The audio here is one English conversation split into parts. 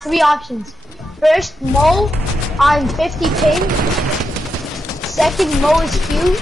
three options. First, Mo on 50 ping. Second, Mo is cute.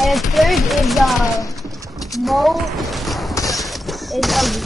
And third is, uh, Mo is ugly.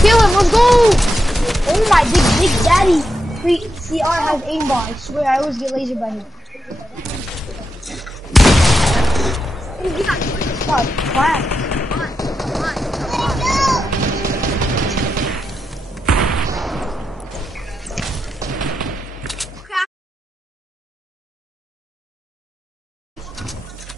Kill him, let's go! Oh my big, big daddy. Wait, CR has aimbot. I swear, I always get laser by him. Fuck, crap.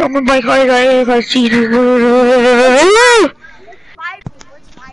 A spit buzz. I'm gonna bike hard. I see. Can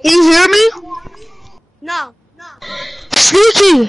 you hear me? No. Sneaky!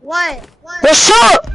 What? What's up?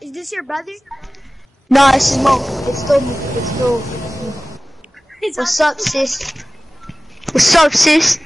Is this your brother? Nah, this is Mo. It's still me. It's still. What's up, sis? What's up, sis?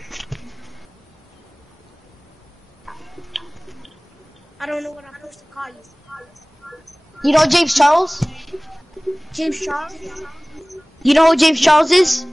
I don't know what I'm supposed to call you. You know James Charles? James Charles? You know who James Charles is?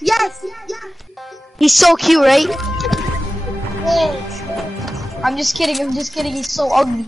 Yes. He's so cute, right? Oh, I'm just kidding. I'm just kidding. He's so ugly.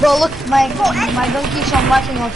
Bro, look, my my gun keeps on locking up.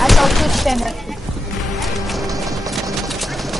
That's how Twitch spam it.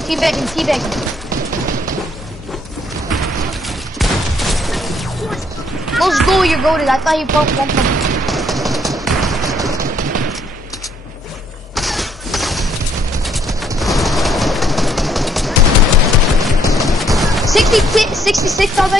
Teabagging, teabagging. Let's go, you're goaded. I thought you broke one from Sixty, 66 on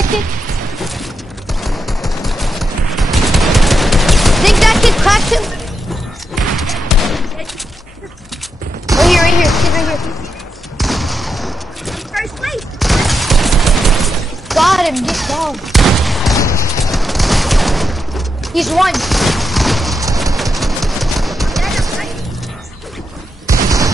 He's one.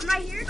I'm right here.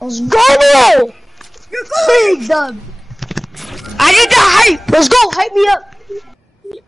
Let's go! You're going. Big dub. I need the hype! Let's go, hype me up.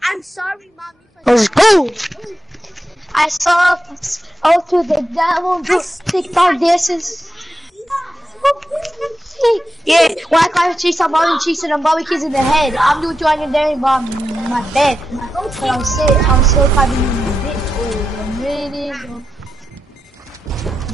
I'm sorry, mommy. Let's go! I saw out to the devil TikTok dances. Yeah, why can't I chase some other chasing them Bobby kids in the head? I'm doing 200 there on my bed. But I'm still, I'm still climbing in the bit. Oh, minute.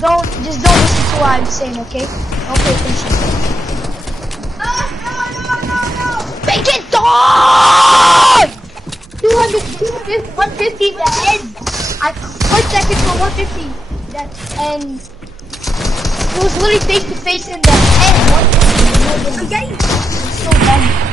Don't, just don't listen to what I'm saying, okay? Don't pay attention. It dog! 200, 150 in the head. I that kid for 150. That, and it was literally face to face in the? I'm getting. So dumb.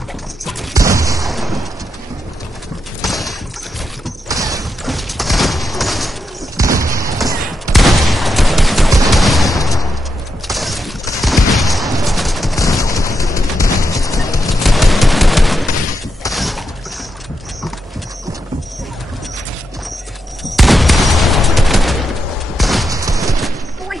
No way.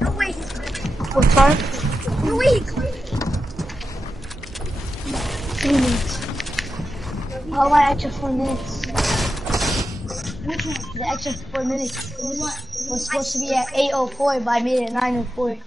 No way. What time? No way. Three minutes. How four minutes? The extra four minutes was supposed to be at 8.04, but I made it 9.04.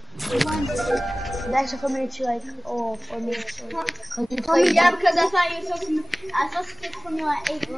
The extra four minutes, you're like, oh, four minutes. Cause you oh, played Yeah, because I thought you were supposed to. I supposed to pick from you at eight.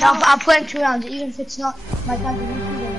No, but I'm playing two rounds, even if it's not my time to contribution.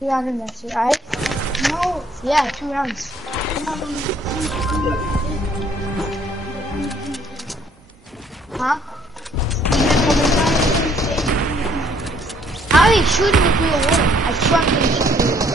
Two rounds in this, alright? No. Yeah, two rounds. Um, Huh? Are you shooting we were winning? I shrunk the shooting. Bro,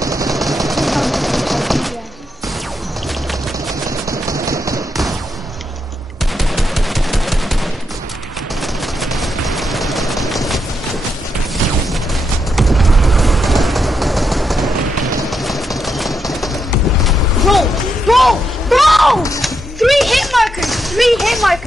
You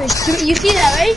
see that, right?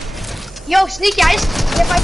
Yo, sneaky, I just hit my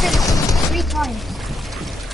three times.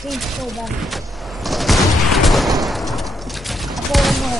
Game's so bad. One more.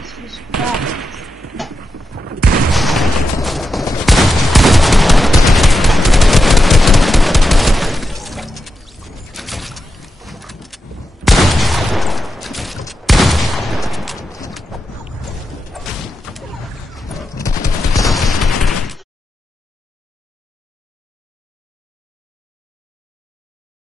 This is bad.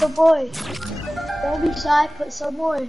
some more. Don't be shy, put some more.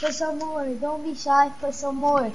Put some more. Don't be shy, put some more.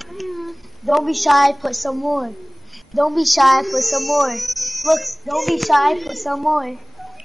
Don't be shy, put some more. Don't be shy, put some more. Look, don't be shy, put some more.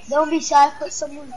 Don't be shy, put some more.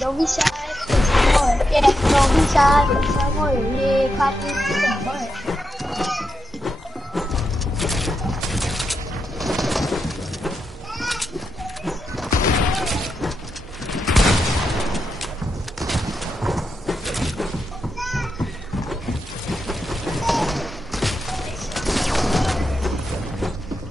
Don't be shy, put some more. Yeah, don't be shy, put some more. Yeah, copy, put some more.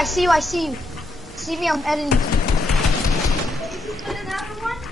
I see you, I see you, see me, I'm editing.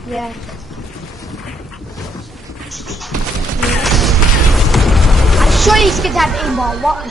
Yeah. I'm sure these kids have aimbot. What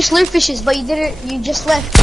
slurp fishes, but you didn't, you just left.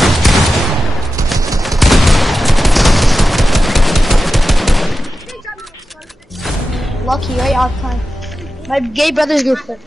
Lucky, right? The time. My gay brother's gonna play.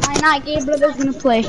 Why not? Gay brother's gonna play.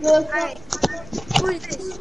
Who is this?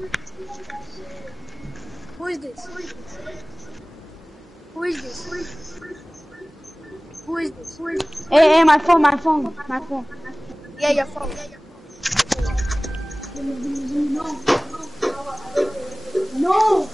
Who is this? Who is this? Who is this? Who is this? Hey, hey, my phone, my phone, my phone. Yeah, your phone. No.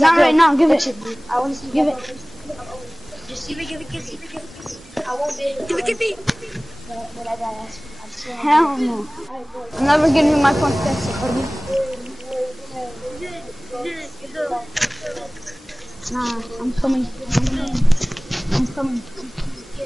Not right now. Give it. I want to see. Give it. Just give it, give it, give it, give it. I won't be. Give it, give it. But I gotta ask. Hell no. I'm never giving you my phone. That's it, buddy. Nah, I'm coming. I'm coming. Nah,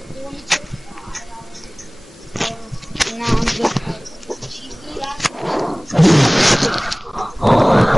I'm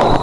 good.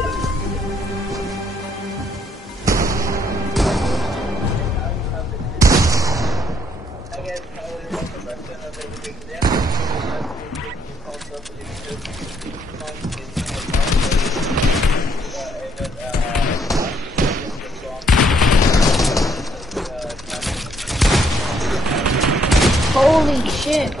Shit,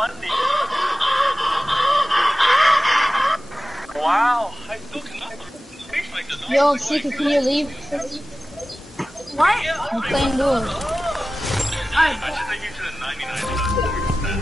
You are so funny. Wow, I still cannot face like the Yo, Seeker, can you leave? What? I'm playing duels. I should take you to the 99 cent store instead.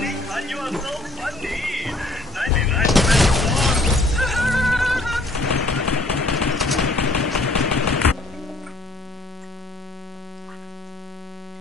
Nathan, you are so funny. 99 cent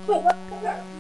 store.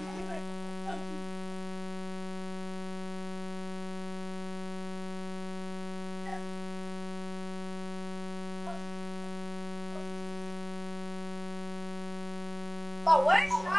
Oh,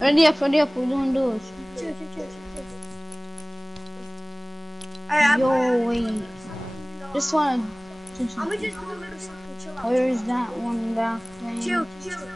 Ready up, ready up, we're doing duels. Chill, chill, chill, chill, Yo, wait. Just wanna. I'm gonna just do a little something. Chill out. Where's that one back? Chill, chill, chill.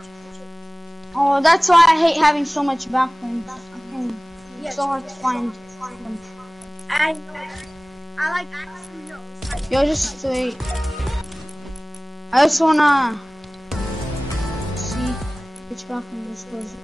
Oh, that's why I hate having so much backlinks. Okay. Yeah, so hard to find. I. I like actually know. Like, Yo, just wait. I just wanna see which backlink this goes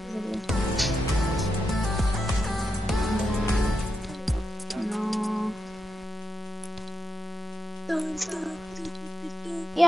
Yeah,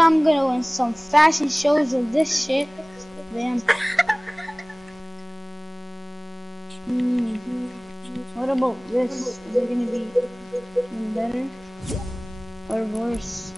I'm gonna win some fashion shows of this shit. Damn. Hmm. What about this? Is it gonna be better or worse?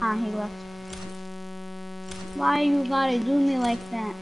Ah, he left. Why you gotta do me like that?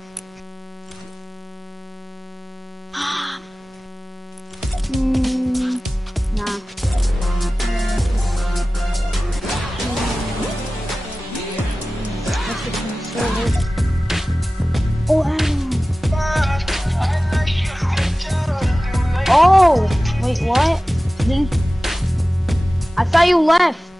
Hmm.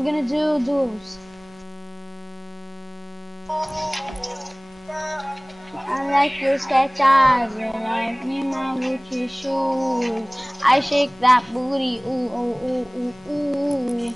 we're gonna do duels. I like your Skechers, I like me my Gucci shoes. I shake that booty, ooh, ooh, ooh, ooh, ooh. Me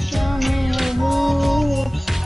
show.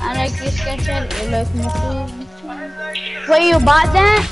I like your Skechers, you like me too. Wait, you bought that?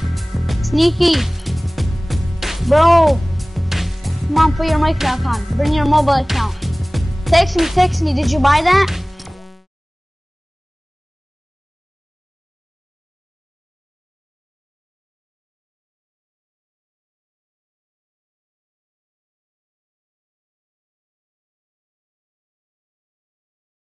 Sneaky. Bro. Come on, put your mic back on. Bring your mobile account. Text me, text me. Did you buy that?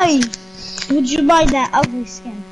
Hey, would you buy that ugly skin?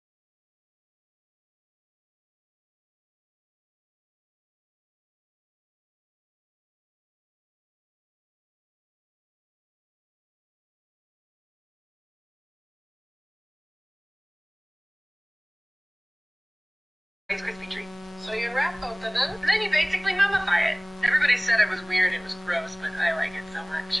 Rice Krispie treat. So you unwrap both of them, and then you basically mummify it. Everybody said it was weird, it was gross, but I like it so much.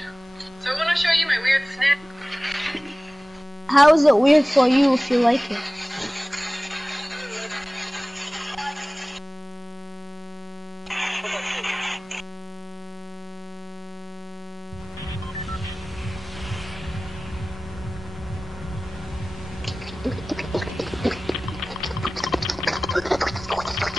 So I want to show you my weird snack. How is it weird for you if you like it?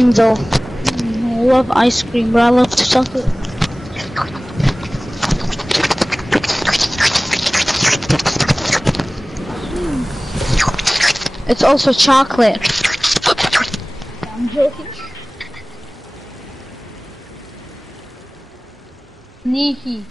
Cream though. I love ice cream, but I love chocolate. It's also chocolate. I'm joking. Sneaky.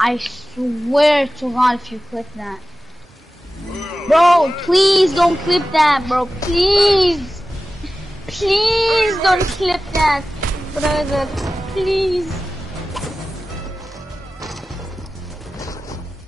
I swear to God if you click that. Bro, please don't clip that, bro. Please. Please don't clip that, brother. Please.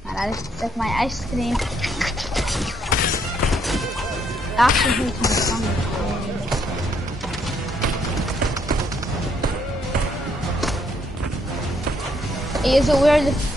I gotta set my ice cream. It actually hurts my stomach. Is it weird? It's.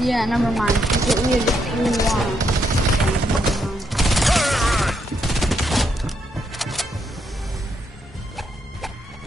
Yeah, never mind. Is it weird if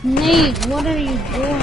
Nate, what are you doing?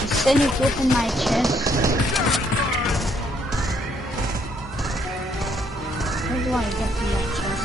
You said you open my chest. Where do I get to that chest?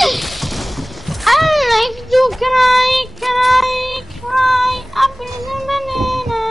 I like to cry, cry, cry up in a banana.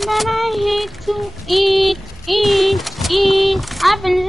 But I hate to eat, eat, eat apples and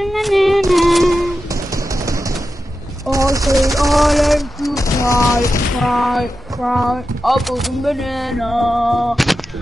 Also, I like cry, cry, cry oh, apples and banana.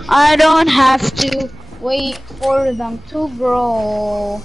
I don't have to wait for them to grow.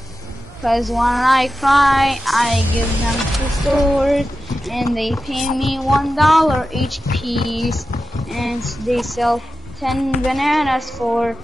Cause when I cry, I give them to stores and they pay me one dollar each piece and they sell ten bananas for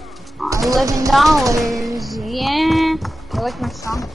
eleven dollars. Yeah, I like my song.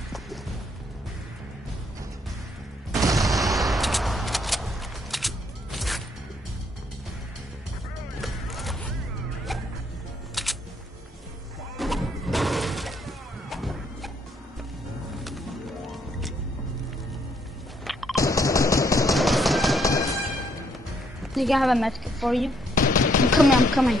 Think I have a medkit for you. I'm coming, I'm coming.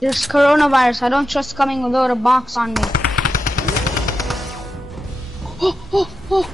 There's coronavirus. I don't trust coming without a box on me. Oh, oh, oh.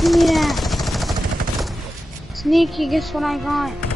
Give me that. Sneaky, guess what I got?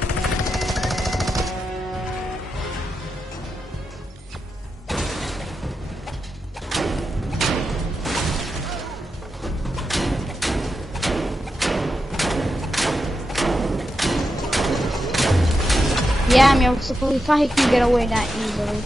I'm if I can get away that easily.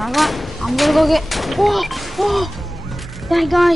I got, I'm gonna go get, oh, oh, that guy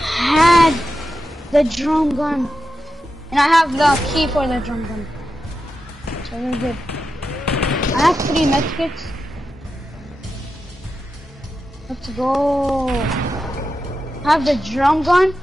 had the drum gun. And I have the key for the drum gun. So we're good. I have three medkits. Let's go. I have the drum gun.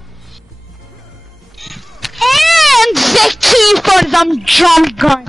Key for the drum gun.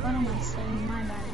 What am I saying? My bad.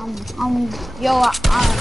Um, um, yo, uh, uh,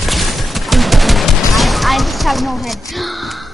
I, I just have no head.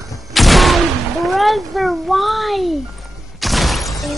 My brother, why?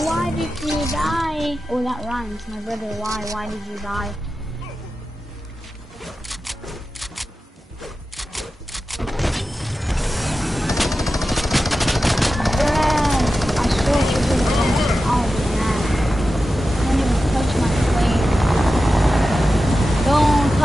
Why did you die? Oh, that rhymes. My brother, why? Why did you die?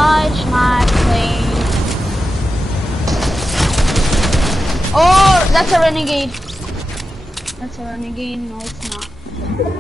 dodge my plane. Oh, that's a renegade. That's a renegade. No, it's not.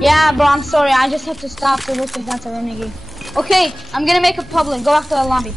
Yeah, bro, I'm sorry. I just have to stop to look if that's a renegade. Okay, I'm gonna make it public. Go after the lobby.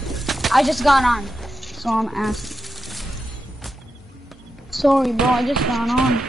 I just got on, so I'm asked. Sorry, bro. I just got on.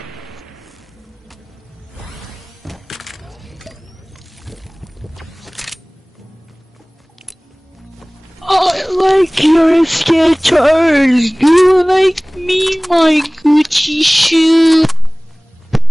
I like your Skechers. Do you like me, my Gucci shoes?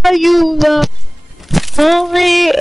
Are you the only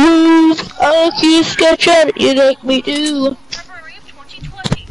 who's a cute Skechers? You like me too? February of 2020.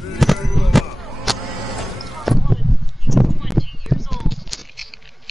20 years old.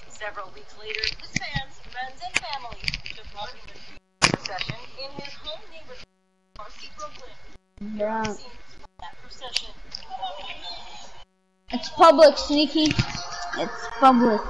Several weeks later, his fans, friends, and family took part in the in his home neighborhood, Marcy, Brooklyn. Bro. Scenes from that procession. It's public, sneaky. It's public.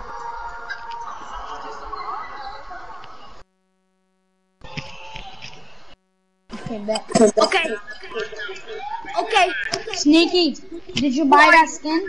Okay, bet. Okay. Okay. Sneaky, did you buy that skin?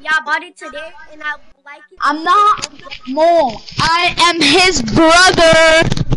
Yeah, I bought it today and I like it. I'm not Mole. I am his brother.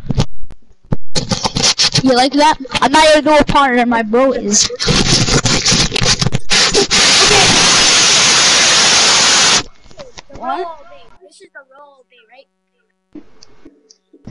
You like that? I'm not your dual partner, my bro is. The What? This is the roll thing, right?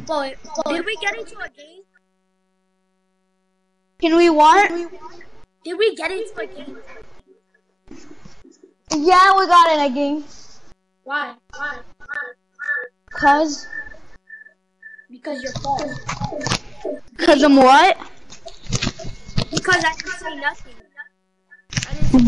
But, did we get into a game? Can we what? Did we get into a game? Yeah, we got in a game. Why? Why? Cause, Because you're false. Cause I'm what? Because I can say nothing.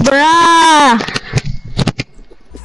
Bruh.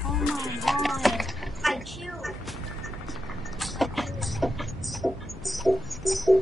Oh my god. I chill.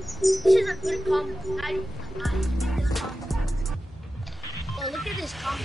This is a good combo. I don't like this oh, combo. Well, look at this combo.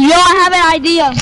Yo, I have an idea.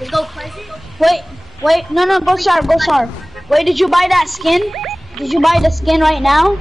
We go present. Wait, wait, no, no, go sharp, go sharp. Wait, did you buy that skin? Did you buy the skin right now?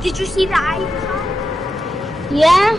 Did you see the item shop? Yeah?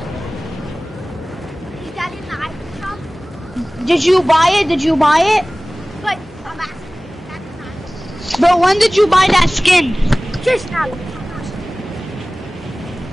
Is that in the item shop? Did you buy it? Did you buy it? But I'm asking. That's Bro, when did you buy that skin? Just now.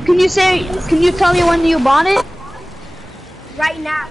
Can you say, can you tell me when you bought it? Right now.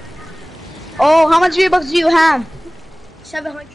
Oh, how much V-Bucks do you have? 700.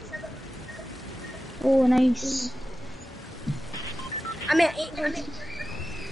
Oh, nice. I'm at 800.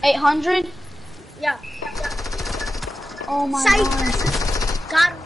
800? Yeah. Oh my Sight. god. Got him.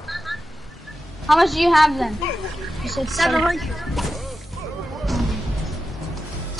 How much do you have then? You said 700.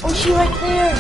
Oh, she right there.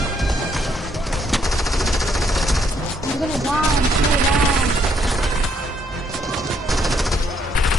I'm gonna die. I'm gonna die.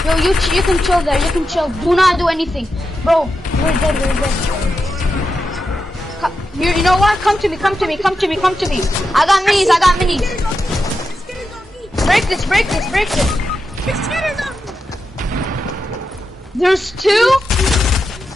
Yo, you you can chill there. You can chill. Do not do anything, bro. We're dead. We're dead. You, you know what? Come to me. Come to me. Come to me. Come to me. I got minis. I got minis. Break this. Break this. Break this. There's two.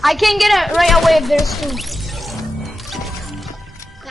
I can't get it right away if there's two.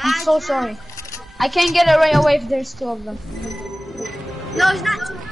I'm so sorry. I can't get it right away if there's two of them. No, it's not two.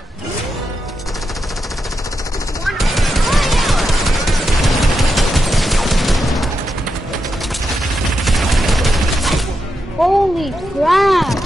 Holy crap!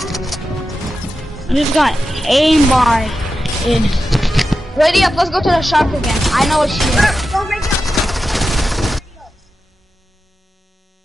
I just got aimbot in. Ready up, let's go to the shop again. I know what she is. Go ready up.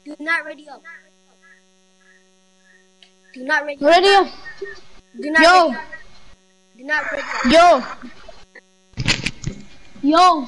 Do not ready up. Do not ready up. Ready up. Do not Yo. ready up. Do not ready up. Yo! Yo!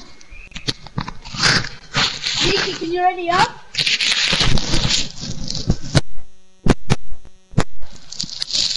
Nikki, can you ready up?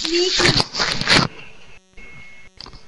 Nikki.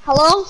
Hello?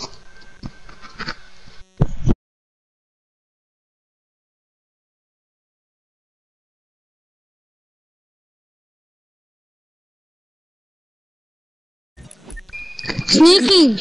Sneaking.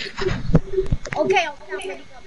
Okay, okay, I'm ready up.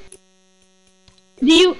Do you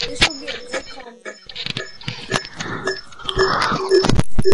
This will be a good combo. Shut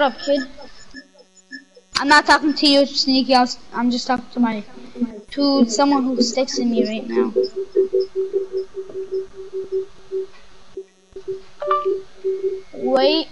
up, kid. I'm not talking to you, sneaky. i am just talking to my to someone who's texting me right now. Wait.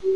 Too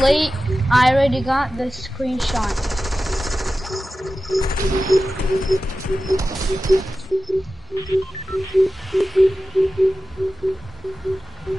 late. I already got the screenshot. Yeah,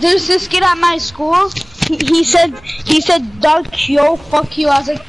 there's this kid at my school. He, he said, he said, Dark, yo, fuck you. I was like,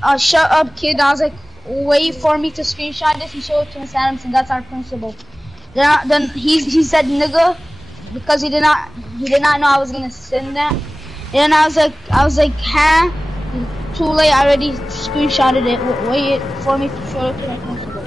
uh, shut up, kid. I was like, wait for me to screenshot this and show it to Miss Adamson. That's our principal. Then, then he, he said, nigga, because he did not, he did not know I was gonna send that. And I was like, I was like, huh? Too late. I already screenshotted it. Wait for me to show it to my principal.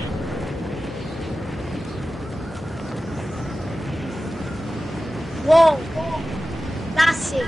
Whoa. That's it.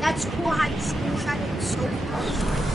That's cool how you screenshot it so fast.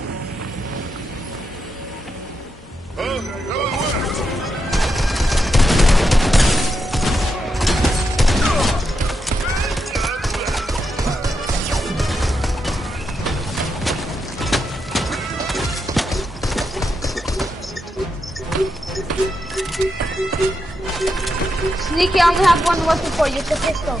Only have one weapon for. It's a pistol.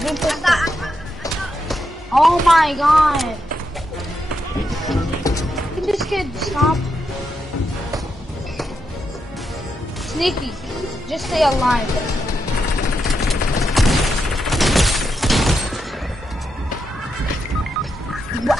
Green pistol. Oh my god. At this kid. Stop. Sneaky. Just stay alive.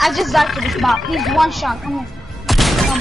I just died to this bot. He's one shot. Come on. Come.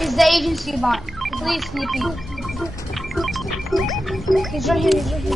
He's the agency bot. Please, Sneaky. He's right here. He's right here.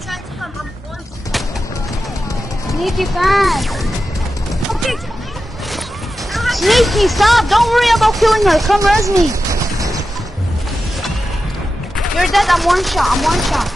Try to come. I'm going. Sneaky fast. Okay. Sneaky, stop! Don't worry about killing her. Come res me. You're dead. I'm one shot. I'm one shot.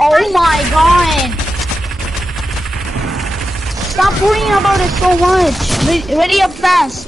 Oh my god! Stop worrying about it so much. Re- ready up fast.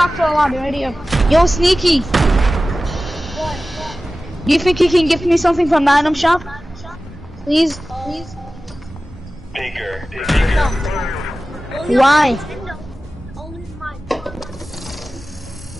Back to the lobby. Ready up. Yo, Sneaky. Do you think you can give me something from the item shop? Please? Please? Bigger. Why? Only mine.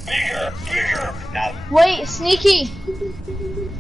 Bigger. Bigger. Now, Wait, Sneaky.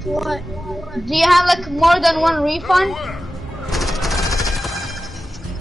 What? Do you have like more than one refund?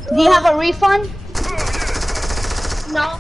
Do you have a refund? No.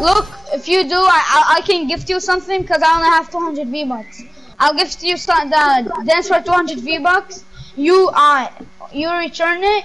Look, if you do, I I, I can gift you something because I only have 200 V bucks. I'll gift you st- the dance for 200 V bucks. You uh you return it,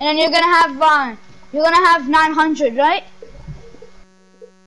and then you're gonna have uh you're gonna have 900, right?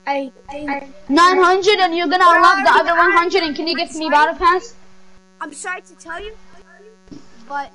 I. I. 900, and you're gonna unlock the other 100. And can you gift me battle pass? I'm sorry to tell you, but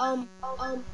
um um um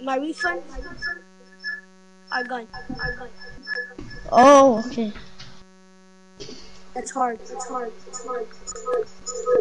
my refund are gone. Are gone. Oh, okay. That's hard. That's hard. That's hard.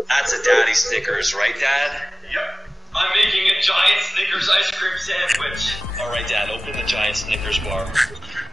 That's a daddy Snickers, right, Dad? Yep. I'm making a giant Snickers ice cream sandwich. All right, Dad. Open the giant Snickers bar.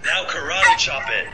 Now karate chop it.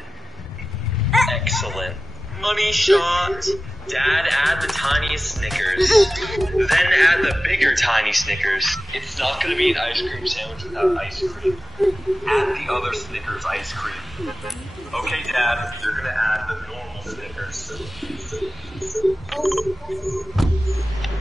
Eh. Excellent. Money shot. Dad, add the tiniest Snickers. then add the bigger tiny Snickers. It's not gonna be an ice cream sandwich without ice cream. Add the other Snickers ice cream. Okay, Dad, you're gonna add the normal Snickers.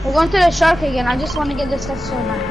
We're going to the shark again. I just want to get this stuff so much.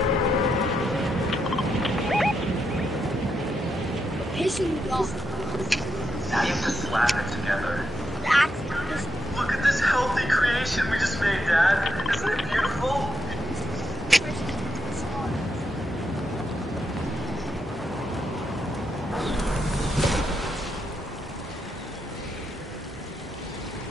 Pissing me off. Now you have to slap it together. That's just Look at this healthy creation we just made, Dad. Isn't it beautiful?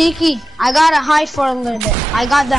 Sneaky. I gotta hide for a little bit. I got the.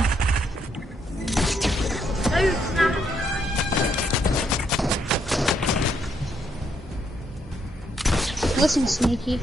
Listen, Sneaky.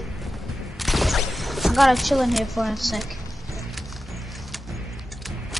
I gotta chill in here for a sec.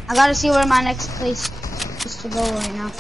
I gotta see where my next place is to go right now.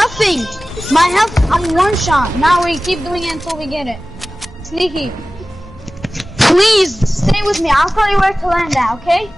Nothing. My health, I'm one shot. Now we keep doing it until we get it. Sneaky. Please stay with me. I'll tell you where to land at, okay?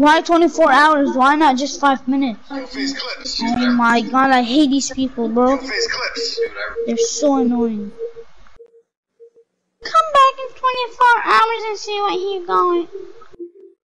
Why 24 hours? Why not just 5 minutes? Clips. Oh my god, I hate these people, bro. Clips. They're so annoying. Come back in 24 hours and see what he's going.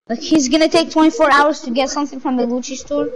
Like he's gonna take 24 hours to get something from the Gucci store. New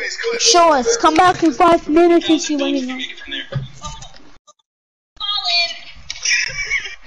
face clips. Show us. Come back in 5 minutes and see what he's going. Make it from there.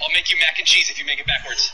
I'll make you mac and cheese if you make it backwards.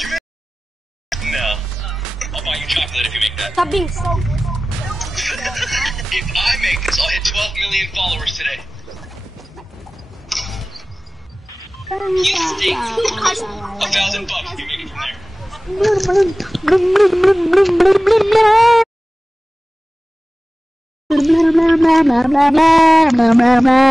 you make No. I'll buy you chocolate if you make that. Stop being so. if I make this, I'll hit 12 million followers today. You stink. A thousand bucks if you make it from there.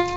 I'm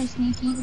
Sneaky.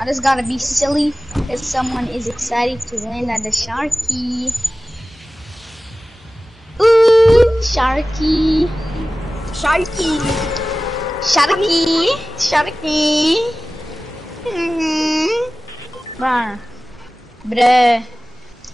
I just gotta be silly if someone is excited to win at the Sharky. Ooh, Sharky. Sharky. Sharky. Sharky. Mm-hmm. Bruh. Bruh.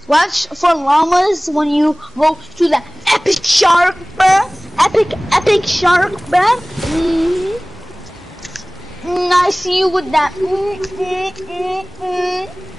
Watch for llamas when you go to the epic shark, bruh. Epic, epic shark, bruh. Mm-hmm. Mm, I see you with that. Mm, mm, mm, mm.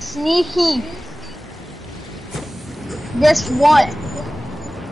Sneaky. Guess what?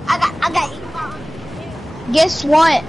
I got, I got. Guess what?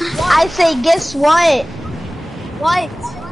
I say, guess what? What?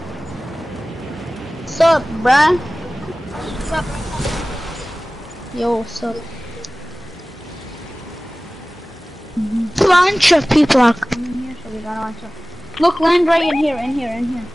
What's up, bruh? What's up? Yo, what's up? Bunch of people are coming. Here, so we gotta watch out. Look, land right in here, in here, in here.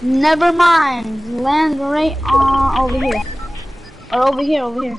Never mind. Land right uh, over here. Or over here, over here.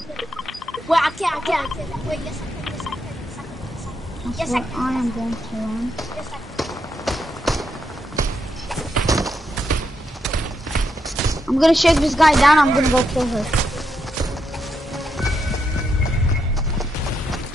Wait, I can't, I can't, I can't. Wait, yes, I can, yes, I can, yes, I can, yes, I can. Yes, I can. I am going to land. Yes, I can. I'm gonna shake this guy down. I'm gonna go kill her.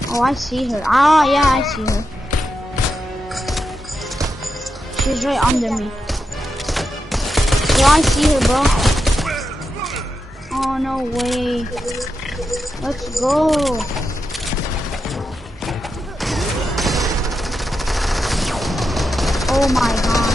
Oh, I see her. Ah, yeah, I see her. She's right under me. Yeah, I see her, bro. Oh, no way. Let's go. Oh my god.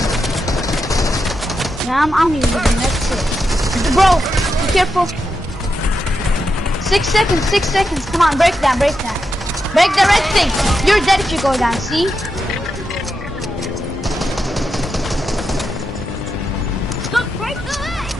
Yeah, I'm, I'm it. Bro, be careful. Six seconds, six seconds. Come on, break that, break that. Break the red thing. You're dead if you go down, see? Look, break the leg!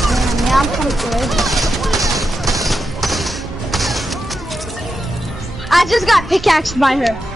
Damn, yeah, I'm coming it. I just got pickaxed by her.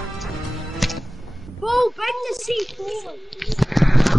Bro, break the C4.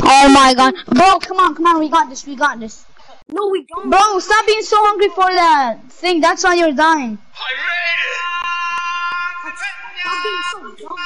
Oh my god. Bro, come on, come on, we got this, we got this. No, we don't. Bro, stop being so hungry for that thing. That's why you're dying. I made it! Stop being so dumb.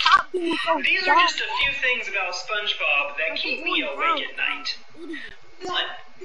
Stop being so These are just a few things about SpongeBob that keep me awake at night. One,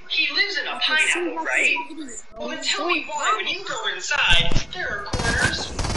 he lives in a pineapple, right? Well, then tell me why when you go inside, there are corners.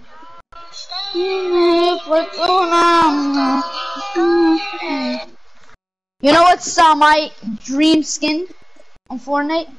You know what's uh, my dream skin on Fortnite?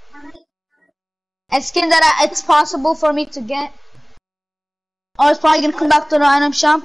A skin that I, it's possible for me to get. Oh, it's probably gonna come back to the item shop.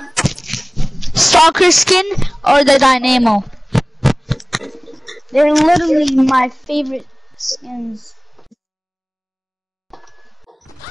Stalker skin or the Dynamo? They're literally my favorite skins.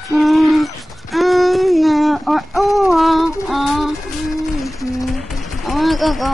Mm, no, oh, oh, oh, oh. I wanna go, go,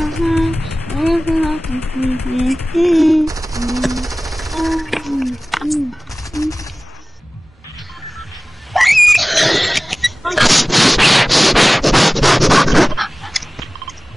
mhm.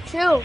True.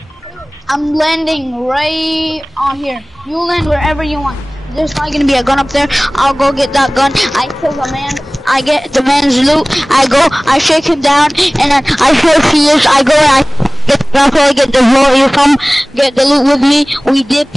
I'm landing right on here. You land wherever you want. There's probably gonna be a gun up there. I'll go get that gun. I kill the man. I get the man's loot. I go. I shake him down, and then I see if he is. I go and I get where I get the loot. You come get the loot with me. We dip.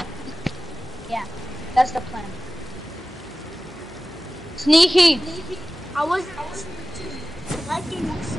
Yeah, that's the plan. Sneaky. I wasn't liking this.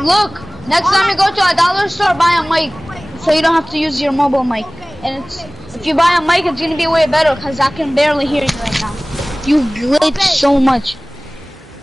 Look, next time you go to a dollar store, buy a mic, so you don't have to use your mobile mic. And it's if you buy a mic, it's gonna be way better because I can barely hear you right now. You glitch Okay. so much.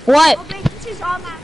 What? Okay, this is all my.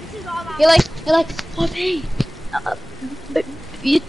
This is all my. You're like, you're like, oh hey, uh, uh, you,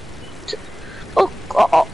oh, oh,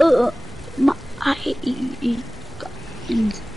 uh, my, I,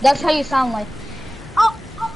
that's how you sound like. Oh, oh,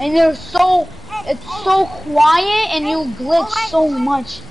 And you're so, it's so quiet and you glitch so much.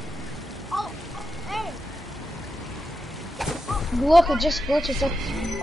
Look, it just glitches. Like,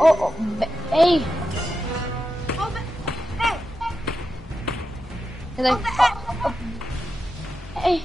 oh, oh, hey. And like, oh, oh, hey.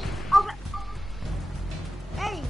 Hey.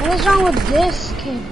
What is wrong with this kid?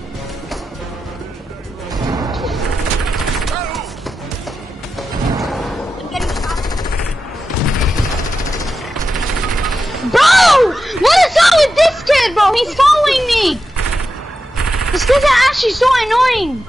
So annoying!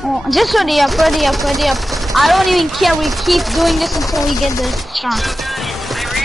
Oh, just ready up, ready up, ready up. I don't even care, we keep doing this until we get this chance.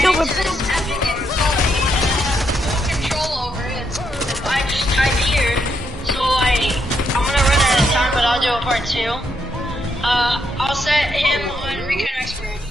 No, we're having control over it. I just type here, so I I'm gonna run out of time, but I'll do a part two. Uh, I'll set him on Recon Expert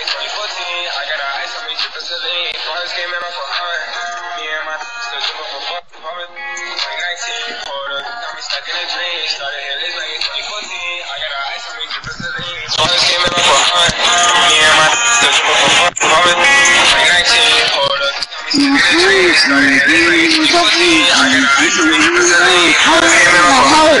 Started hit this back in 2014. I got our ice on me, tripping Celine. Forest came in off a hunt. Me and my still tripping for fuck. Hold up, 2019, hold up. got in a. Started hit this back in 2014. I got our ice tripping Celine. Forest came in off a hunt.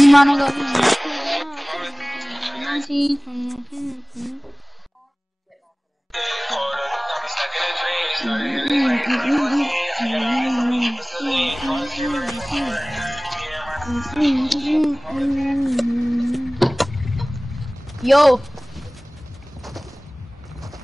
You wanna go? Yo.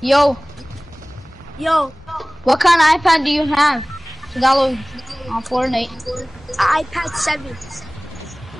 Yo. Yo, What kind of iPad do you have to download on Fortnite? iPad 7.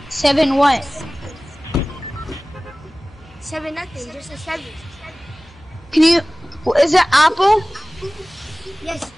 Seven what? 7 nothing, just a 7. Can you? Is it Apple? Yes.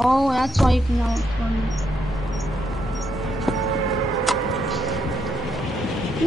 Oh, that's why you can download Fortnite. I'll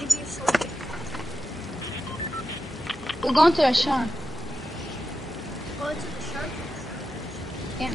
give you a sword. We're going to a shop. Go into the shark. Yeah.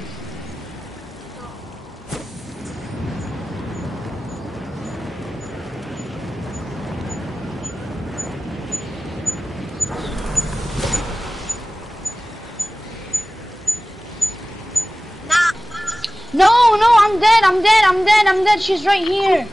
Nah. No, I'm dead, I'm dead, I'm dead, I'm dead. She's right here.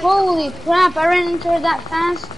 Holy crap, I ran into her that fast.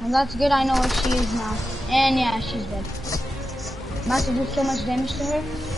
Well, that's good, I know where she is now. And yeah, she's dead. I'm do so much damage to her.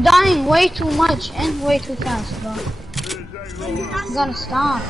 You're dying way too much and way too fast, bro. You gotta stop.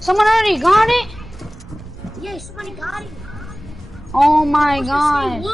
Someone already got it? Yeah, somebody got it. Oh my god.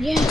Yes.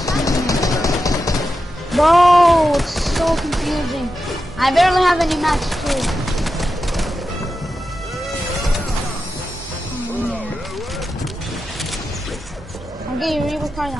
Bro, it's so confusing. I barely have any match Please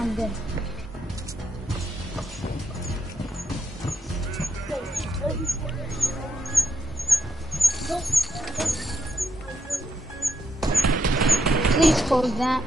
close that.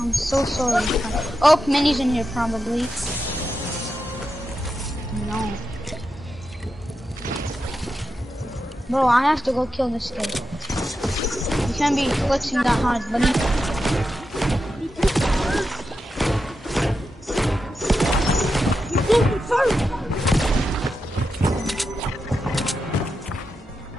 I'm so sorry. Oh, Minnie's in here probably. No. Bro, I have to go kill this kid. You can't be flexing that hard, first.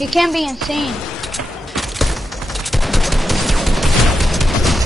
You can't be insane.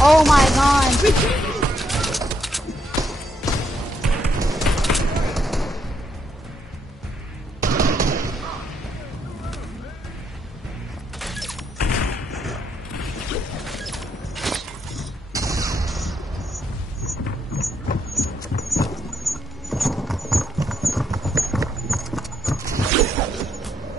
Oh my god.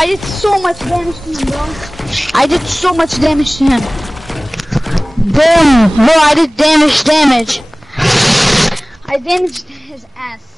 I did so much damage to him, bro. I did so much damage to him. Boom. Bro, I did damage, damage. I damaged his ass.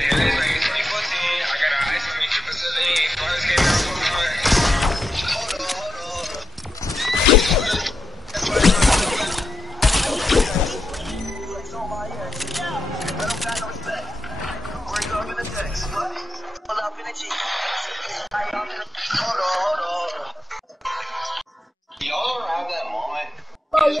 Happens?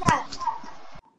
Yeah.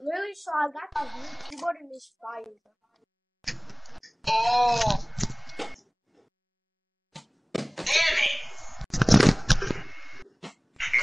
Literally, so I got the keyboard and this fire. Oh! Damn it!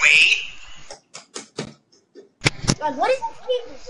Wait! Like, what is this keyboard?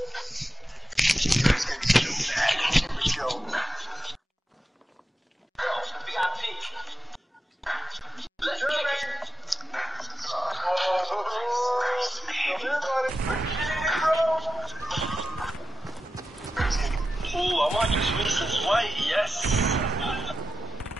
Ooh, I want this Reese's white, yes.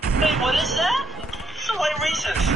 Hey, what is that? It's a white Reese's.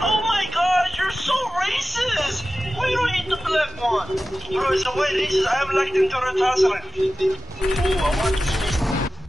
Oh my gosh, you're so racist! Why don't eat the black one? Bro, it's a white Reese's. I have lactic intolerant. Ooh, I want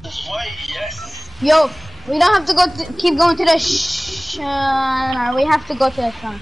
this white, yes. Yo, we don't have to go to, keep going to the sh- uh, we have to go to the trunk.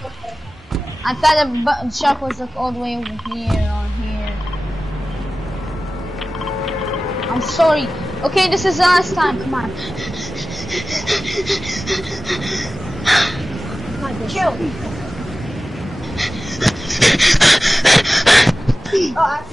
I thought the shop was like all the way over here, on here. I'm sorry. Okay, this is the last time. Come on. Chill. Oh,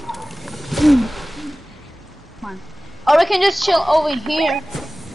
Come on. Or we can just chill over here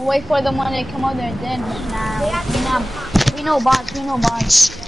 wait for the money to come out there then. Nah, we know, we know bots, we know bots.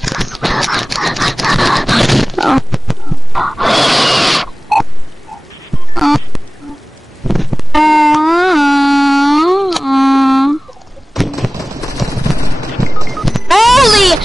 Holy!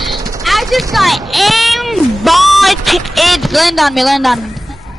I just got aimbot! It land on me, land on me.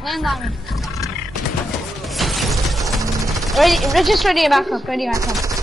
Land on me. Ready, just ready to back up, ready to back up.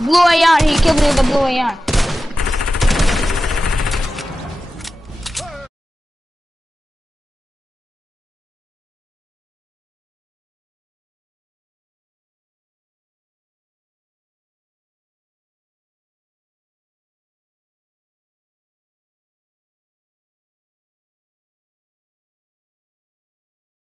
Blue AR, he killed me with the blue AR.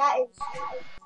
chat is.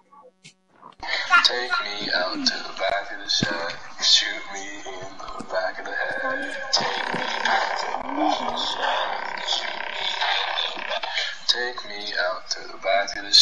Take me out to the back of the shack, shoot me in the back of the head. Take me out to the back of the shack, shoot me in the back. Take me out to the back of the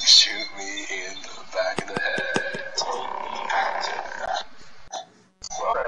shoot me in the back of the head. Take me out to the back.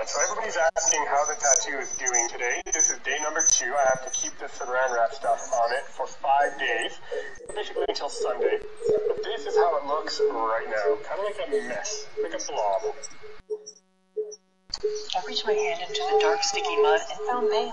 So everybody's asking how the tattoo is doing today. This is day number two. I have to keep the saran wrap stuff on it for five days, basically until Sunday. But this is how it looks right now. Kind of like a mess, like a blob. I reached my hand into the dark, sticky mud and found Bailey.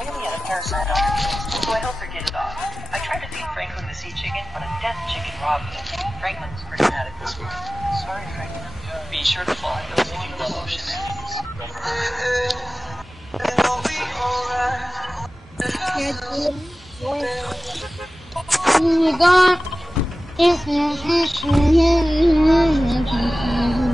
Bailey had a parasite on her so I helped her get it off. I tried to feed Franklin the sea chicken, but a death chicken robbed him. Franklin's pretty mad at this one. Sorry, Franklin. Be sure to follow those if you love ocean You gone.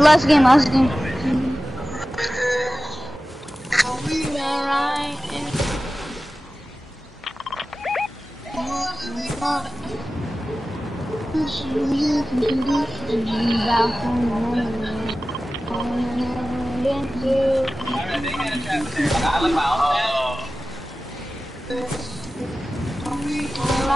Last game, last game.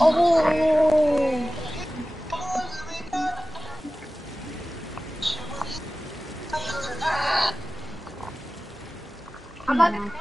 Oh. I'm not gonna-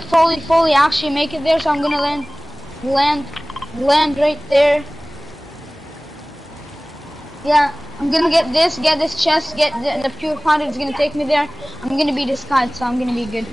fully, fully actually make it there, so I'm gonna land, land, land right there, Yeah, I'm gonna get this, get this chest, get the, the pure powder is gonna take me there. I'm gonna be disguised, so I'm gonna be good.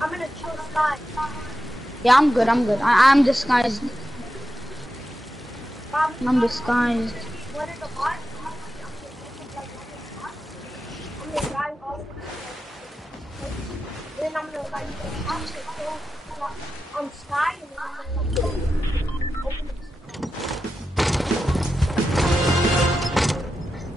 I'm gonna kill Skye. Yeah, I'm good, I'm good. I, I'm disguised. I'm disguised.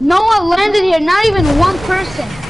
No one landed here, not even one person.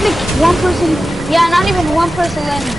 Think one person, yeah, not even one person landed.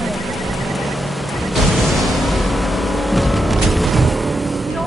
You?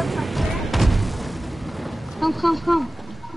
Come, come, come.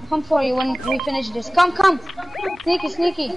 Come for you when we finish this. Come, come. Sneaky, sneaky.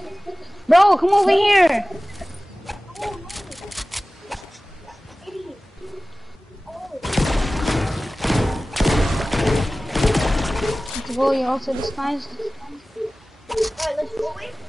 Bro, come over here. Oh, go, you're also disguised. alright, let's go in.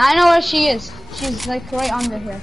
I know where she is. She's like right under here.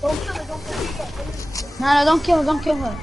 Don't kill her, don't kill her. No, no, don't kill her, don't kill her.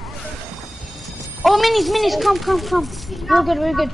Oh, minis, minis, come, come, come. We're good, we're good.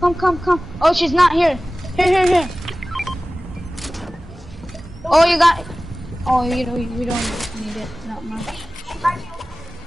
Come, come, come. Oh, she's not here. Here, here, here. Oh, you got. Oh, you don't. We don't need it that much.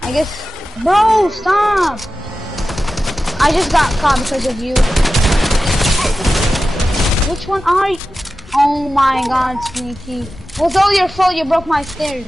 I guess. Bro, stop. I just got caught because of you. Which one are you? Oh my God, sneaky. It was all your fault. You broke my stairs.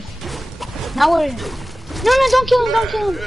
Now we're. No, no, don't kill him. Don't kill him.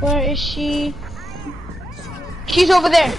Where is she? She's over there.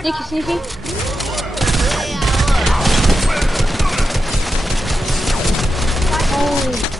Sneaky, sneaky. Oh.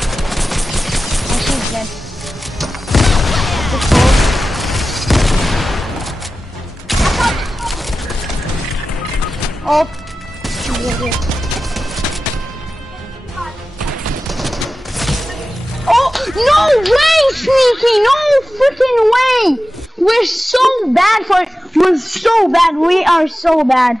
We're so bad for. We're so bad. We are so bad.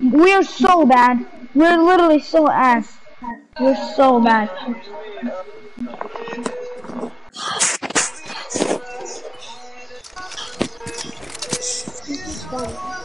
We're so bad. We're literally so ass. We're so bad.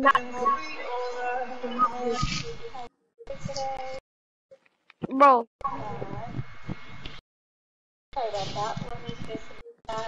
Bro.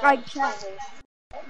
Like chat.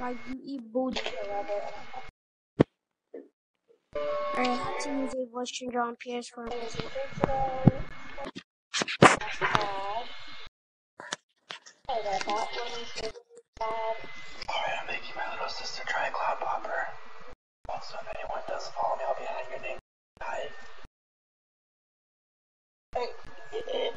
Like you eat booty. Alright, I had to use a voice changer on PS4. Alright, I'm making my little sister try a cloud popper. Also, if anyone does follow me, I'll be hiding your name. Hide.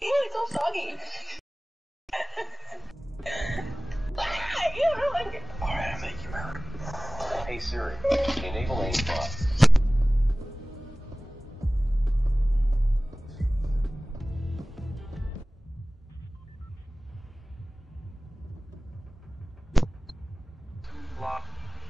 It's so soggy. Alright, I'm making my Hey Siri, enable aimbot.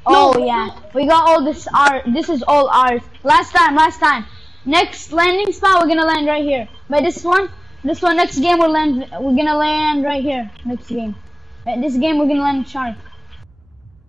Oh yeah, we got all this art. This is all ours. Last time, last time. Next landing spot, we're gonna land right here. But this one, this one, next game we'll land. We're gonna land right here. Next game. But this game we're gonna land sharp.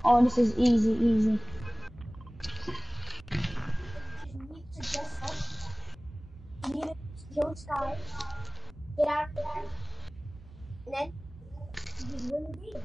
Oh, this is easy, easy. You need to kill Skye. Get out. And then you win the game.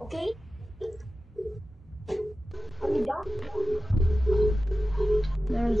Okay? There's.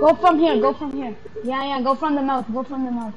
Go from here. Go from here. Yeah, yeah. Go from the mouth. Go from the mouth.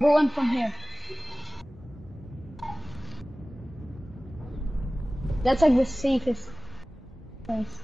Go in from here. That's like the safest place.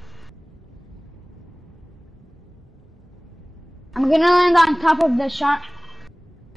I'm gonna land on top of the shark.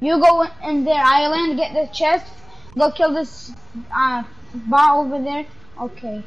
You go in there. I land, get the chest. Go kill this uh, bar over there. Okay.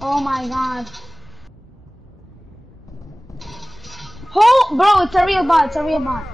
Oh my god. Oh, bro, it's a real bot. It's a real bot.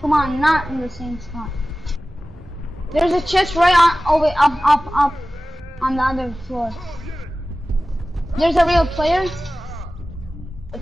Come on, not in the same spot. There's a chest right on, oh wait, up, up, up, on the other floor. There's a real player.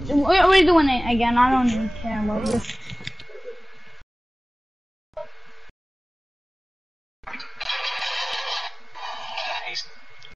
We're, we're doing it again. I don't even care about this.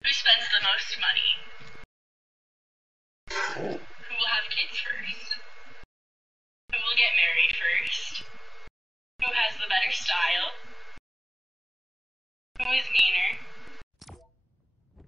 Who spends the most money? Who will have kids first? Who will get married first? Who has the better style? Who is meaner?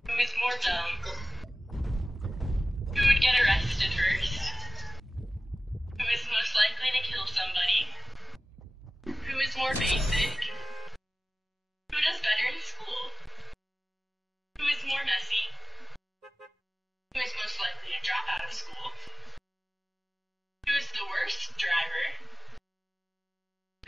Who is more dumb? Who would get arrested first? Who is most likely to kill somebody? Who is more basic? Who does better in school? Who is more messy? Who is most likely to drop out of school? Who is the worst driver?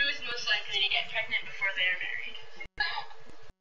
Who is most likely to get pregnant before they are married?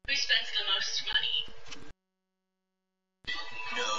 Who spends the most money? No.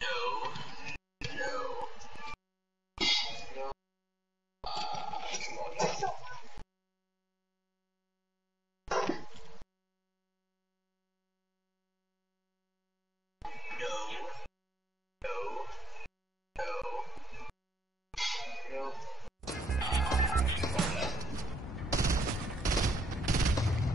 No. No.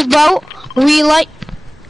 About we let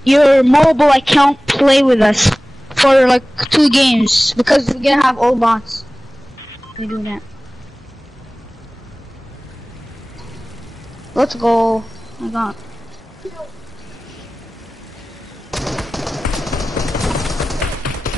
your mobile account play with us for like two games because we're gonna have all bots. We do that. Let's go. I got.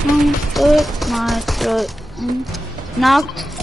Mm, took my throat. Knocked.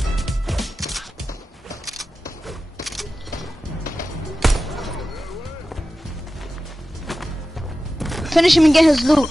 Finish him and get his loot.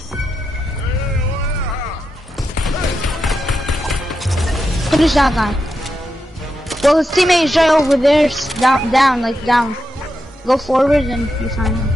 Finish that guy. Well, his teammate is right over there, down, down, like down. Go forward and you find him.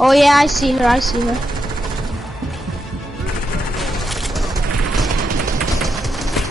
Oh yeah, I see her, I see her.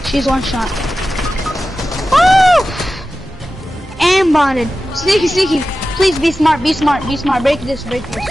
She's one shot. Oh! And bonded. Sneaky, sneaky. Please be smart, be smart, be smart. Break this, break this.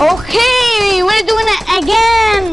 Okay, we're doing it again.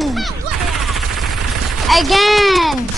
Again.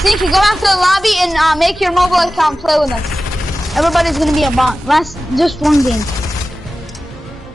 Sneaky, go back to the lobby and uh, make your mobile account play with us. Everybody's gonna be a bot. Last, just one game.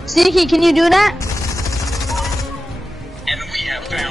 Sneaky, can you do that?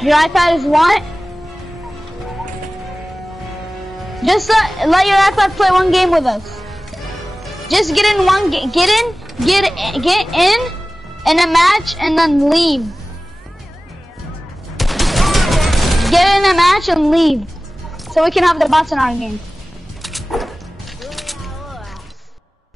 Your iPad is what? Just let, let your iPad play one game with us. Just get in one, ga- get in, get get in, in a match, and then leave. Get in a match and leave, so we can have the bots in our game.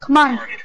Come on.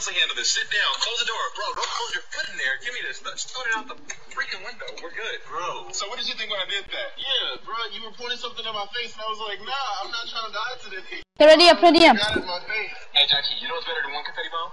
But somebody else will handle this. Sit down. Close the door. Bro, don't close your foot in there. Give me this. Just throw it out the freaking window. We're good. Bro. So what did you think when I did that? Yeah, bro. You were pointing something at my face, and I was like, nah, I'm not trying to die today. Get ready up, ready up. Got it in my face. Hey, Jackie, you know what's better than one confetti bomb?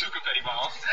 Two confetti bombs.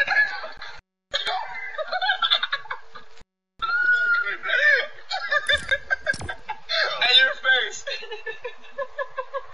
hey, your face.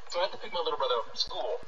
so I have to pick my little brother up from school.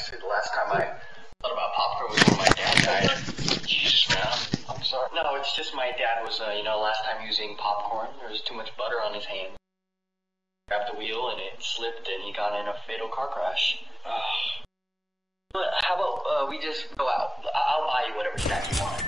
Actually, the last time I thought about popcorn was when my dad died. Jesus, man. I'm sorry. No, it's just my dad was, uh, you know, last time using popcorn, there was too much butter on his hand. Grabbed the wheel and it slipped, and he got in a fatal car crash. Ugh. But how about uh, we just go out? I- I'll buy you whatever snack you want.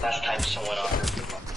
Last time someone offered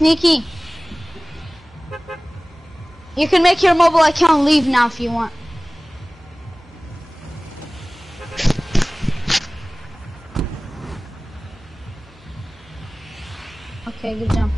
Sneaky. You can make your mobile account leave now if you want. Okay, good job.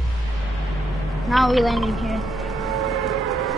Now we landing here.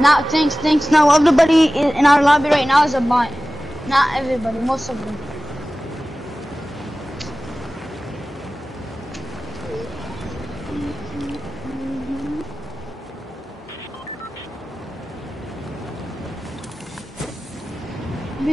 Now, thanks, thanks. Now everybody in our lobby right now is a bot. Not everybody, most of them.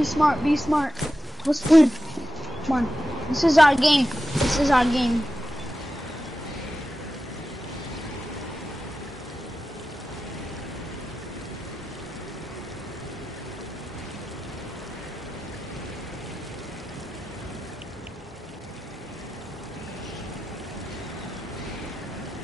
Be smart, be smart. Let's win. Come on. This is our game. This is our game.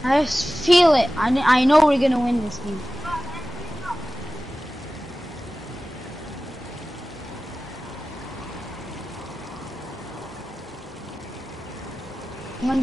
I feel it. I, I know we're gonna win this game.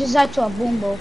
Just died to a Boom Bow.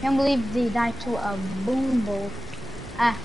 Can't believe they died to a Boom Bow. A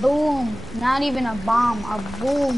boom. Not even a bomb. A boom.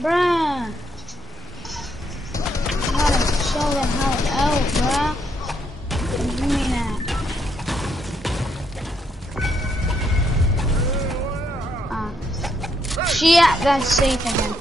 Bruh. Gotta chill the hell out, bruh. Give me that. Ah. She at that's safe again.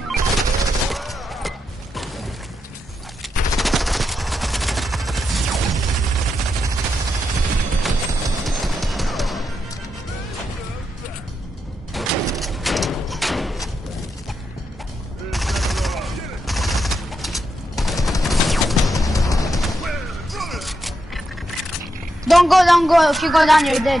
don't go. If you go down, you're dead.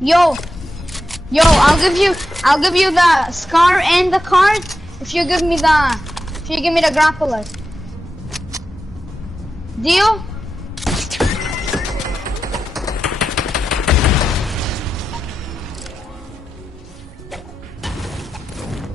Yo, yo, I'll give you, I'll give you the scar and the card if you give me the, if you give me the grappler. Deal?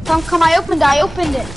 Come, come, I opened it, I opened it.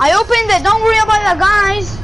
I opened it, don't worry about the guys.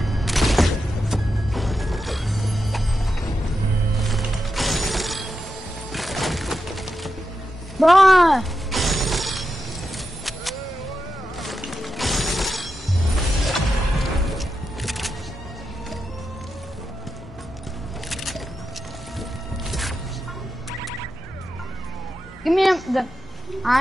Bruh.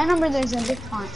Remember there's a big font.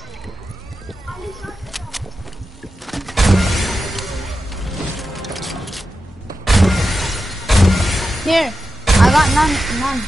Here, I got none, none.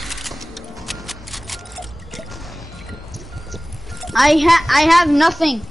I ha I have nothing.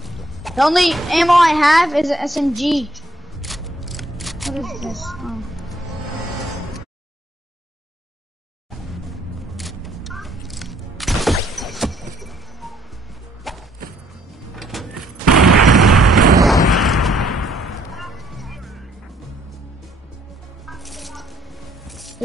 The only ammo I have is an SMG. What is this? Oh.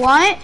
What?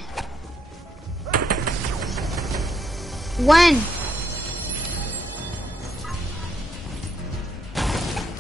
When?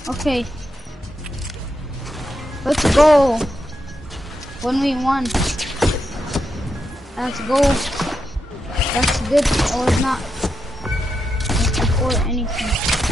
Okay. Let's go. When we won. Let's go. That's good or not. That's before anything.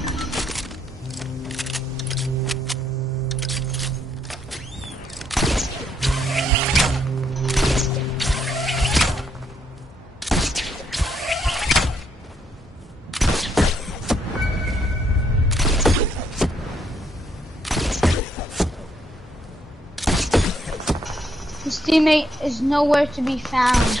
Teammate is nowhere to be found.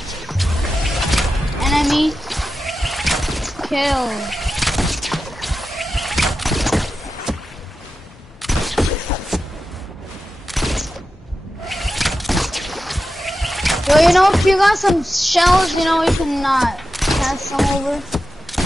Enemy kill. Well, you know, if you got some shells, you know, you can uh, pass some over.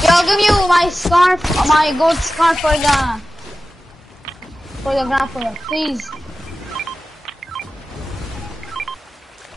Yeah, I'll give you my scarf, my gold scarf for the for the grappler, please.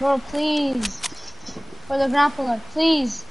Bro, please. For the grappler, please.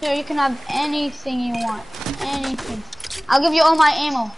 Here, you can have anything you want. Anything. I'll give you all my ammo.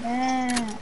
Yeah.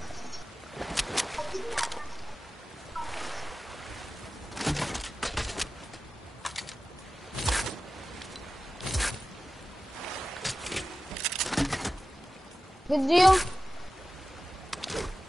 Good deal?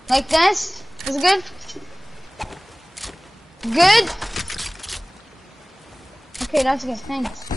Like this? Good? Good? Okay, that's good, thanks.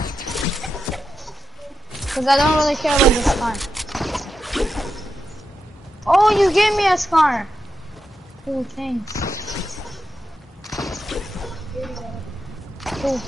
Because I don't really care about this scar. Oh, you gave me a scar! Oh, thanks. Cool.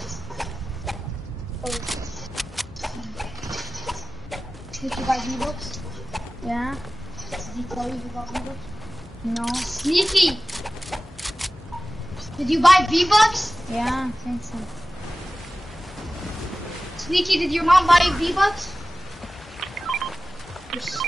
Did you buy V-Bucks? Yeah? Did he tell you you got V-Bucks? No? Sneaky! Did you buy V-Bucks? Yeah, I think so. Sneaky, did your mom buy V-Bucks?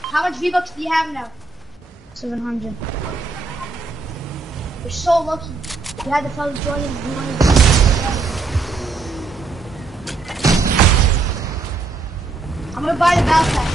How much V-Bucks do you have now? 700. You're so lucky. You had to tell Jordan you wanted to I'm gonna buy the battle.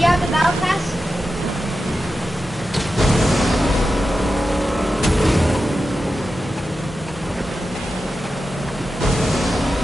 You have the battle pass?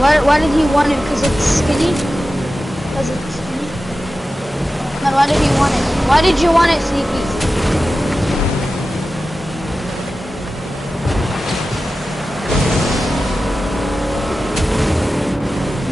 Why, why did he want it? Because it's skinny? Because it's skinny? Why did he want it? Why did you want it, Sneaky?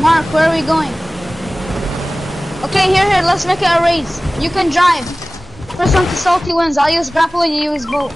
Mark, where are we going? Okay, here, here, let's make it a race. You can drive. First one to salty wins. I'll use grapple and you use boat.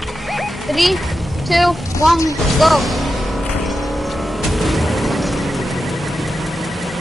Three, two, one, go.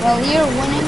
Well, you're winning.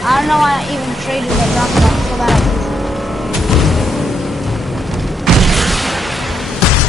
I don't know why I even traded the grapple. I'm so bad.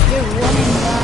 You're winning, bro.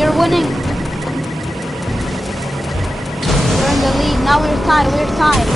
You're winning. The lead. Now we're tied. We're tied.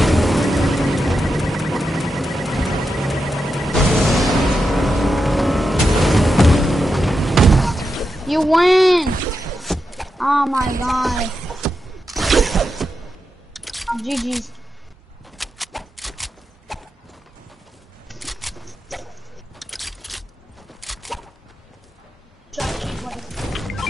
You win! Oh my god. GG's.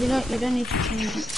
You don't you don't need to change it.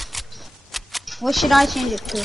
What should I change it to?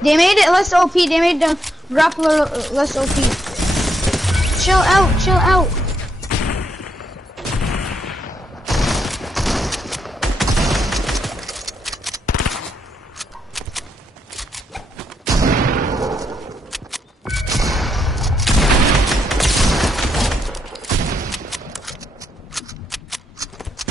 They made it less OP. They made the grappler less OP. Chill out. Chill out.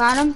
Got him.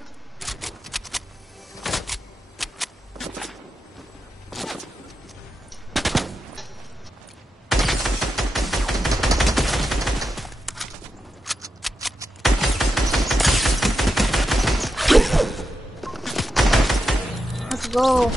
Let's go.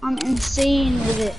I'm insane with it.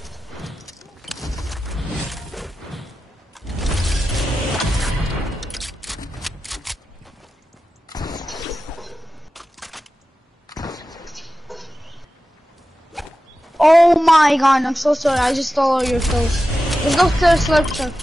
Oh my god, I'm so sorry. I just stole all your kills. Let's go to slurp truck.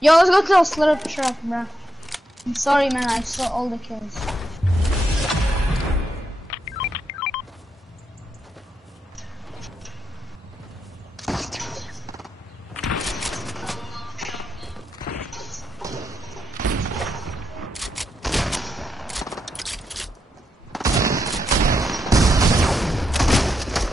Yo, let's go to the slurp truck, bro. I'm sorry, man. I stole all the kills.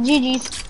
GG's.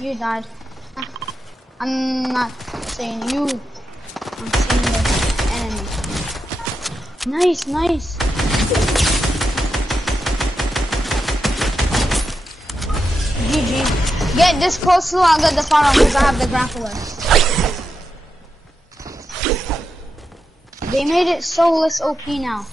You died. Ah, I'm not saying you. I'm saying the enemy. Nice, nice. GG. Get this close to I'll get the farm because I have the grappler. They made it so less OP now.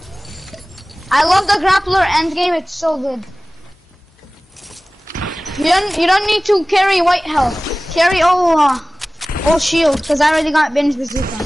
I love the grappler end game. It's so good. You don't you don't need to carry white health. Carry all uh, all shield because I already got Bandage Bazooka.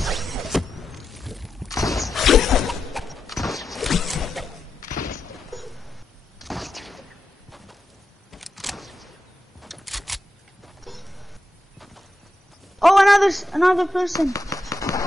Oh, another another person.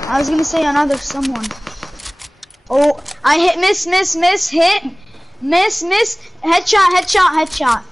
I was gonna say another someone. Oh, I hit, miss, miss, miss, hit, miss, miss, headshot, headshot, headshot.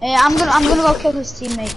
Hey, I'm gonna, I'm gonna go kill his teammate.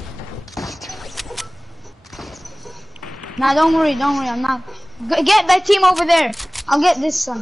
Nah, don't worry, don't worry, I'm not. G get that team over there. I'll get this one.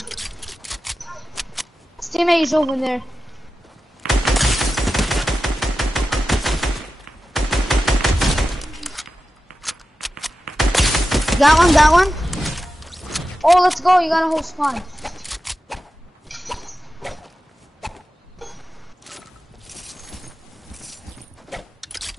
His teammate is over there. Got one, got one. Oh, let's go. You got a whole spawn.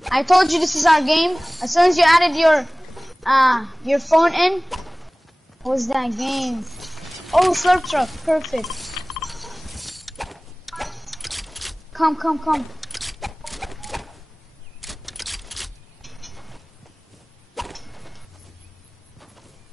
I told you this is our game. As soon as you added your uh your phone in, what was that game? Oh, slurp truck. Perfect. Come, come, come.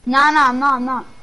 Nana, no no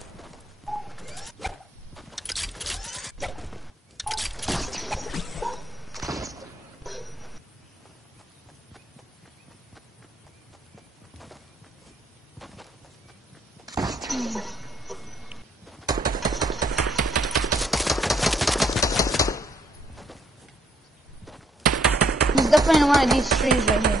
these trees right here.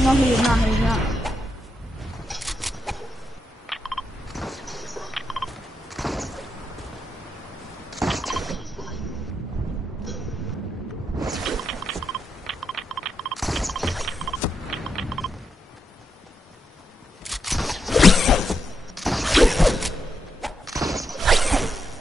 No, he's not, he's not.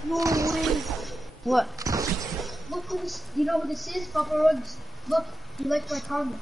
No way. What? Look who this, you know who this is? Papa Ruggs. Look, you like my comment.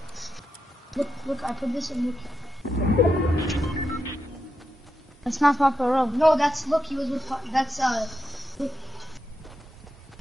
Look, look, I put this in look. That's not Papa Rob. No, that's, look, he was with, that's, uh,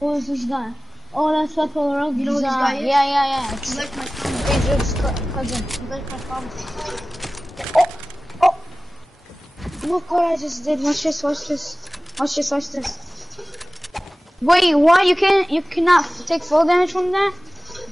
Who is this guy? Oh, that's Papa Rob. You know this Uh, guy is? Yeah, yeah, yeah. It's like my cousin. You like my cousin. Oh, oh. Look what I just did. Watch this, watch this. Watch this, watch this. Wait, why You can't? you cannot take full damage from that?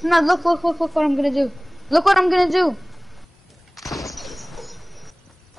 No, look, look, look, look what I'm gonna do. Look what I'm gonna do.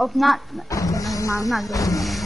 Oh, not. no, no, I'm not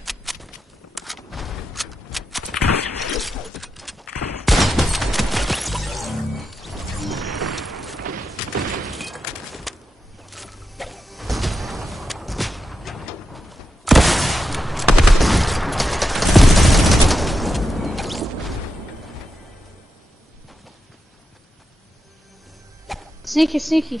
Sneaky, sneaky.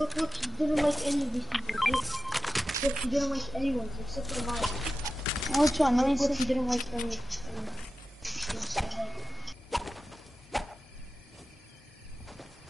Look, look, he didn't like any of these people. Look, look he didn't like anyone except for the mom. Which one? Let me Look, see. he didn't like any. any-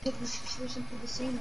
Look, this person did the same.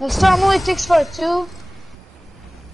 The storm only takes for two.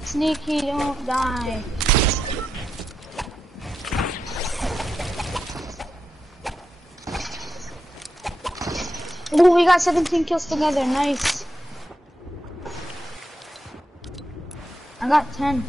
Sneaky, don't die. We got 17 kills together. Nice. I got 10.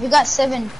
We got 7.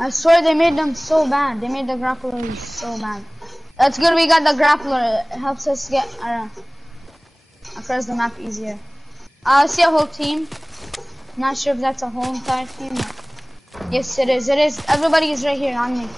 I swear they made them so bad. They made the grapplers so bad. That's good we got the grappler. It helps us get uh, across the map easier. I see a whole team. Not sure if that's a whole entire team. Yes, it is. It is. Everybody is right here on me.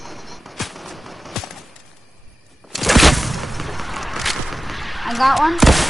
I got one.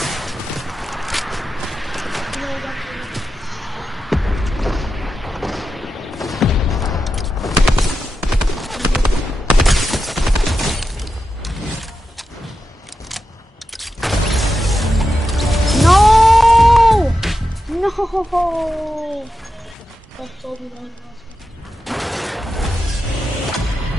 We.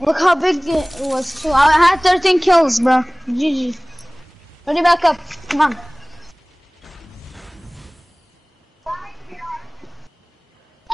Look how big it was too. I had 13 kills, bro. GG. Ready back up. Come on.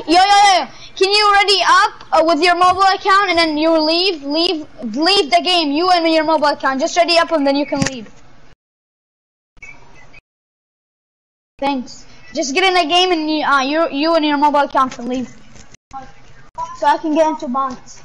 Yo, yo, yo. Can you ready up uh, with your mobile account and then you leave, leave, leave the game. You and your mobile account. Just ready up and then you can leave. Thanks. Just get in the game and you, uh, you, you and your mobile account can leave. So I can get into bonds.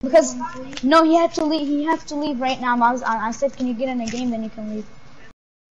Because no, he had to leave. He has to leave right now. I, was, I, I said, can you get in the game? Then you can leave.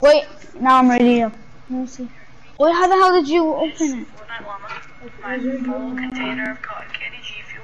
Wait, now I'm ready. To, let me see. Wait, how the hell did you open it? Llama, container of cotton candy G Fuel,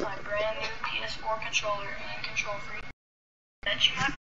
my brand new PS4 controller and control have